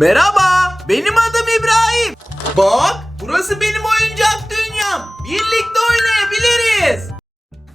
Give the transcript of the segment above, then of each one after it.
Merhaba, benim adım İbrahim. Bak, burası benim oyuncak dünyam. Birlikte oynayabiliriz.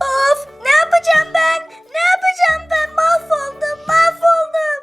Of ne yapacağım ben? Ne yapacağım ben? Mahvoldum mahvoldum.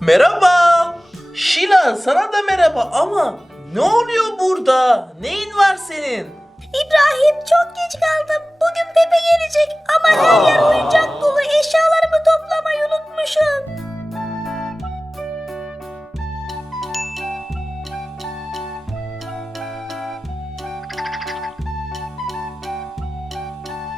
Merhaba. Şila, sana da merhaba ama ne oluyor burada? Neyin var senin? İbrahim çok geç kaldım. Bugün Pepe gelecek ama her yer oyuncak dolu. Eşyalarımı toplamayı unutmuşum.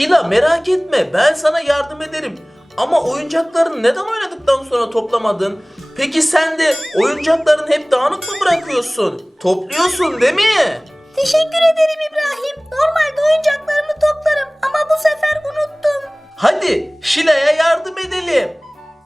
Şila merak etme, ben sana yardım ederim. Ama oyuncaklarını neden oynadıktan sonra toplamadın? Peki sen de oyuncaklarını hep dağınık mı bırakıyorsun? Topluyorsun değil mi? Teşekkür ederim İbrahim. Normalde oyuncaklarımı toplarım ama bu sefer unuttum. Hadi Şila'ya yardım edelim.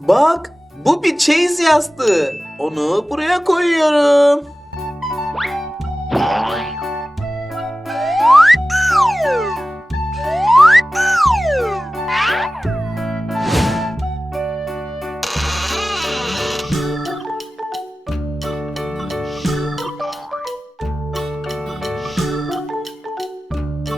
Bak bu bir çeyiz yastığı. Onu buraya koyuyorum.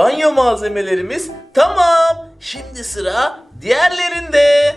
Banyo malzemelerimiz tamam. Şimdi sıra diğerlerinde.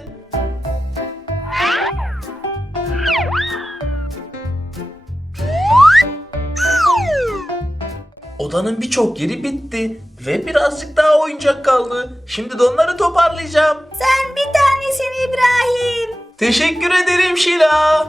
Odanın birçok yeri bitti ve birazcık daha oyuncak kaldı. Şimdi de onları toparlayacağım. Sen bir tanesin İbrahim. Teşekkür ederim Şila.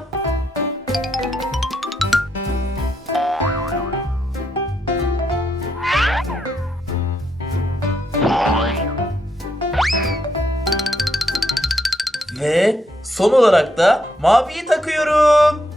Ve son olarak da maviyi takıyorum.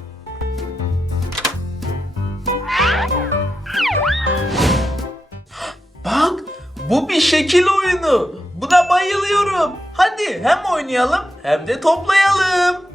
Bak bu bir şekil oyunu. Buna bayılıyorum. Hadi hem oynayalım hem de toplayalım.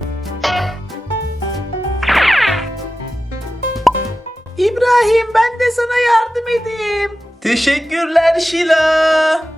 İbrahim ben de sana yardım edeyim. Teşekkürler Şila.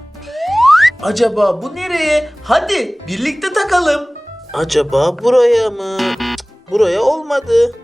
Acaba bu nereye? Hadi birlikte takalım. Acaba buraya mı? Cık, Buraya olmadı.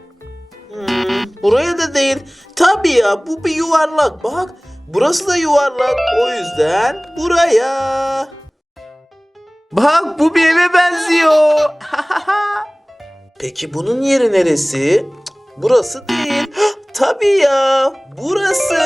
Hmm, buraya da değil. Tabii ya bu bir yuvarlak. Bak burası da yuvarlak. O yüzden buraya. Bak bu bir eve benziyor. Peki bunun yeri neresi? Cık, Burası değil. Tabii ya burası.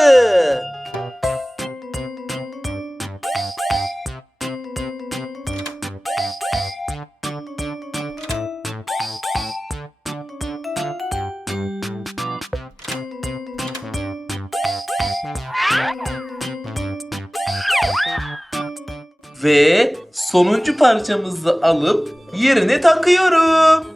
Ve sonuncu parçamızı alıp yerine takıyorum.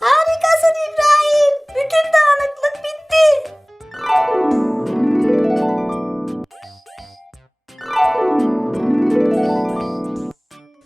Harikasın İbrahim. Bütün dağınıklık bitti.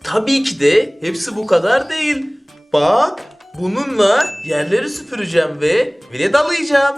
Tabii ki de hepsi bu kadar değil. Bak bununla yerleri süpüreceğim ve vile dalayacağım.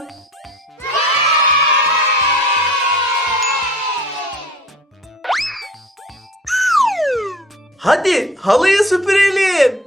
Hadi halıyı süpürelim.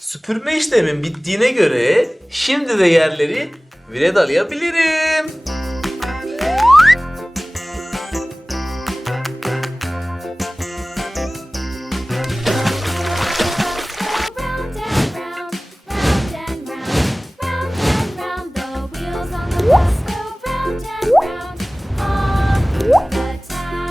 Süpürme işlemin bittiğine göre şimdi de yerleri vile dalayabilirim.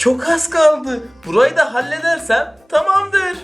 Çok az kaldı. Burayı da halledersem tamamdır.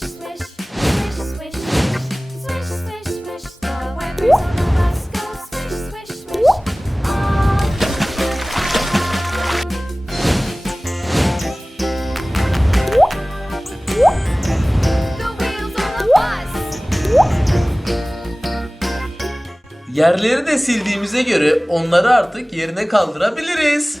Yerleri de sildiğimize göre onları artık yerine kaldırabiliriz.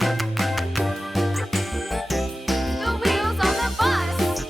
The wheels on the bus.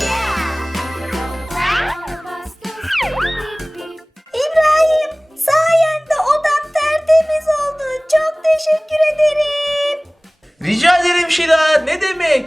Yeah. The bus goes beep, beep, beep. İbrahim sayende odam tertemiz oldu. Çok teşekkür ederim. Rica ederim Şila ne demek?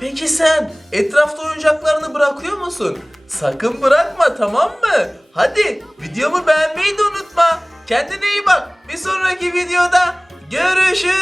Peki sen etrafta oyuncaklarını bırakıyor musun? Sakın bırakma tamam mı? Hadi videomu beğenmeyi de unutma. Kendine iyi bak. Bir sonraki videoda görüşürüz.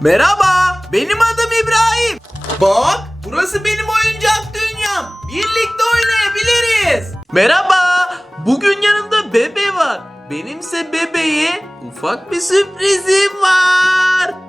Merhaba benim adım İbrahim. Bak burası benim oyuncak dünyam. Birlikte oynayabiliriz. Merhaba bugün yanımda bebe var. Benimse bebeğe ufak bir sürprizim var.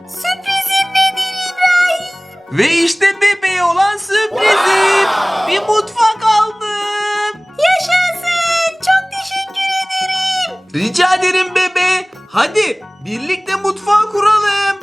Ve işte bebeğe olan sürprizim. Bir mutfak aldım. Yaşasın. Çok teşekkür ederim. Rica ederim bebe. Hadi birlikte mutfağı kuralım.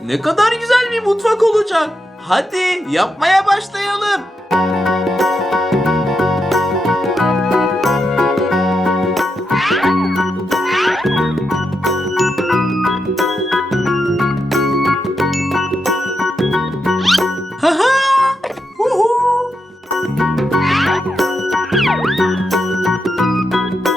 ne kadar güzel bir mutfak olacak. Hadi yapmaya başlayalım.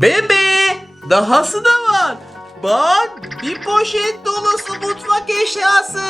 Bebe! Dahası da var. Bak bir poşet dolusu mutfak eşyası.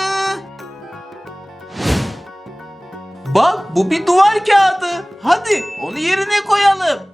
Bak bu bir duvar kağıdı. Hadi onu yerine koyalım.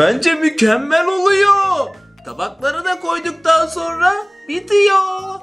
Bence mükemmel oluyor. Tabakları da koyduktan sonra bitiyor.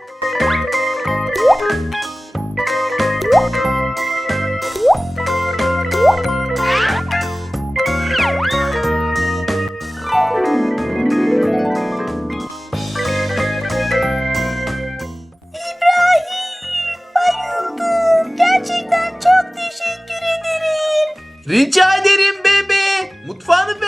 İbrahim bayıldım. Gerçekten çok teşekkür ederim. Rica ederim bebe. Mutfağını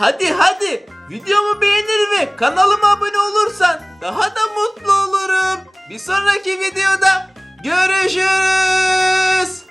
Hadi hadi videomu beğenir ve kanalıma abone olursan daha da mutlu olurum. Bir sonraki videoda görüşürüz.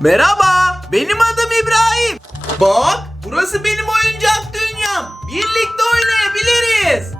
Merhaba benim adım İbrahim. Bak burası benim oyuncak dünyam. Birlikte oynayabiliriz.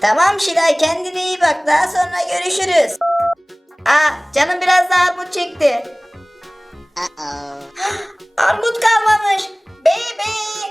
Tamam Şilay kendine iyi bak. Daha sonra görüşürüz. Aa canım biraz daha armut çekti. armut kalmamış. Bebe.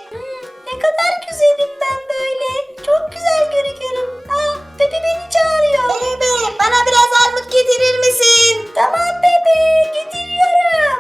Hmm, ne kadar güzelim ben böyle. Çok güzel görünüyorum. Aa Bebe beni çağırıyor. Bebe bana biraz armut getirir misin? Tamam bebe getiriyorum.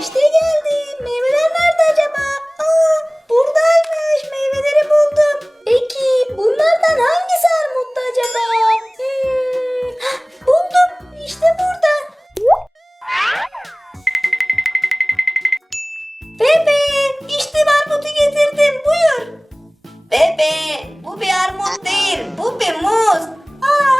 İşte geldim. Meyveler nerede acaba?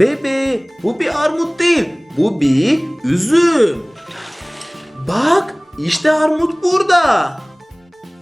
Bebe bu bir armut değil. Bu bir üzüm. Bak işte armut burada.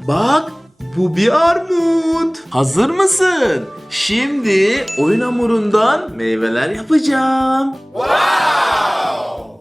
Bak bu bir armut. Hazır mısın? Şimdi oyun hamurundan meyveler yapacağım.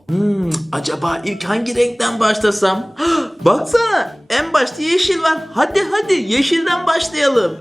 Hmm, acaba ilk hangi renkten başlasam? Baksana en başta yeşil var. Hadi hadi yeşilden başlayalım.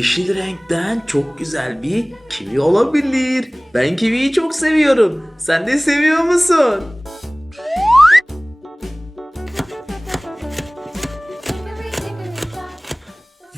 Yeşil renkten çok güzel bir kivi olabilir. Ben kiviyi çok seviyorum. Sen de seviyor musun?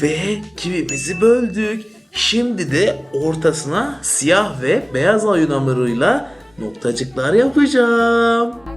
Ve kivimizi böldük. Şimdi de ortasına siyah ve beyaz oyun hamuruyla noktacıklar yapacağım.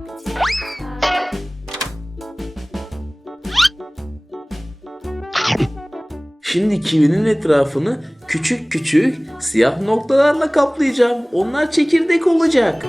Şimdi kivinin etrafını küçük küçük siyah noktalarla kaplayacağım. Onlar çekirdek olacak.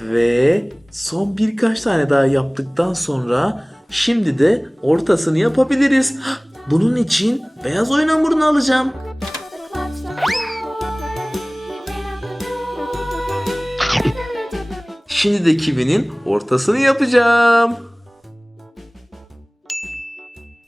Ve son birkaç tane daha yaptıktan sonra şimdi de ortasını yapabiliriz. Bunun için beyaz oyun hamurunu alacağım. Şimdi de kivinin ortasını yapacağım.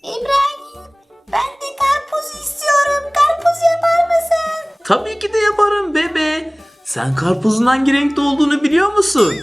İbrahim ben de karpuz istiyorum. Karpuz yapar mısın? Tabii ki de yaparım bebe. Sen karpuzun hangi renkte olduğunu biliyor musun?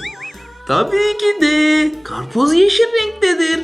Tabii ki de. Karpuz yeşil renktedir.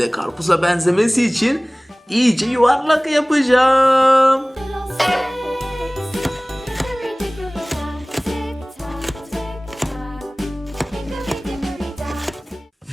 De karpuza benzemesi için iyice yuvarlak yapacağım.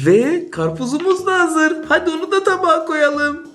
Ve karpuzumuz da hazır. Hadi onu da tabağa koyalım.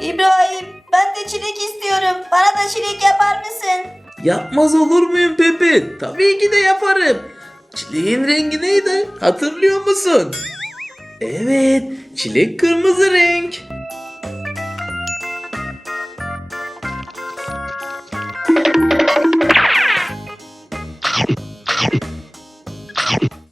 İbrahim ben de çilek istiyorum. Bana da çilek yapar mısın? Yapmaz olur muyum Pepe? Tabii ki de yaparım. Çileğin rengi neydi? Hatırlıyor musun? Evet, çilek kırmızı renk.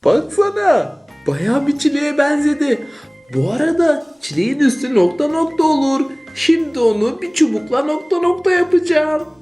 Baksana, bayağı bir çileğe benzedi. Bu arada çileğin üstü nokta nokta olur. Şimdi onu bir çubukla nokta nokta yapacağım.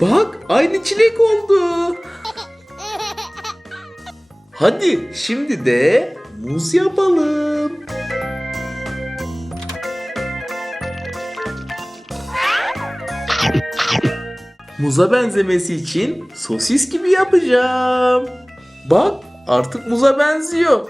Bak aynı çilek oldu. Hadi şimdi de muz yapalım. Muza benzemesi için sosis gibi yapacağım. Bak artık muza benziyor.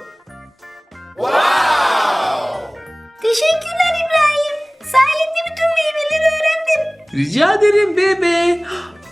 Teşekkürler İbrahim. Sayende bütün meyveleri öğrendim. Rica ederim bebe.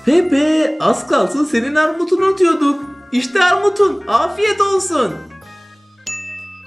Bebe az kalsın senin armutunu unutuyorduk. İşte armutun afiyet olsun.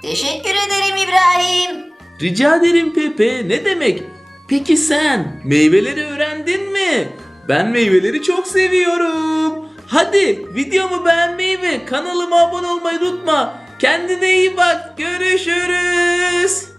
Teşekkür ederim İbrahim. Rica ederim Pepe ne demek? Peki sen meyveleri öğrendin mi? Ben meyveleri çok seviyorum. Hadi videomu beğenmeyi ve kanalıma abone olmayı unutma. Kendine iyi bak. Görüşürüz.